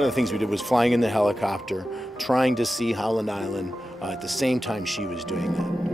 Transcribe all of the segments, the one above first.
the things we did was flying in the helicopter, trying to see Howland Island uh, at the same time she was doing that.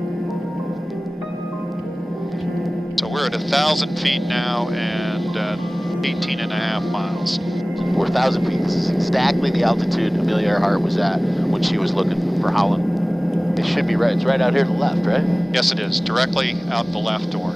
So we're at a thousand feet now and uh, 18 and a half miles. 4,000 feet. This is exactly the altitude Amelia Earhart was at when she was looking for Howland. It should be right. It's right out here to the left, right? Yes, it is. Directly out the left door.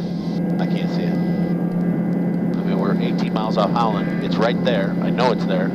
I can't see it. I mean, we're 18 miles off Howland. It's right there. I know it's there,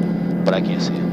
but I can't see it.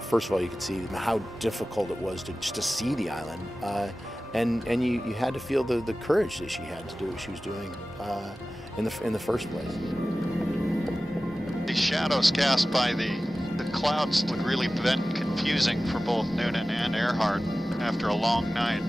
First of all, you could see how difficult it was to just to see the island, uh, and and you, you had to feel the, the courage that she had to do what she was doing uh, in the in the first place. The shadows cast by the the clouds look really bent confusing for both Noonan and Earhart after a long night.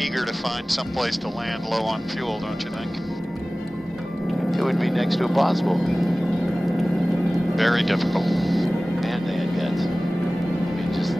Eager to find some place to land low on fuel, don't you think? It would be next to impossible. Very difficult. Man, they had guts. I mean, just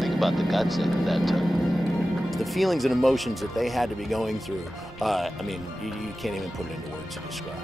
think about the guts that that took. The feelings and emotions that they had to be going through, uh, I mean, you, you can't even put it into words to describe.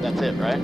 That's it, right?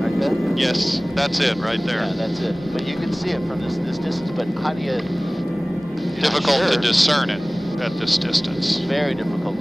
Right there? Yes, that's it right there. Yeah, that's it. But you can see it from this this distance. But how do you? you're not difficult to discern it at this distance. Very difficult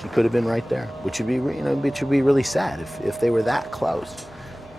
She could have been right there, which would be, you know, which would be really sad if, if they were that close,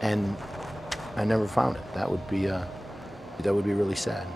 and I never found it. That would be, uh, that would be really sad.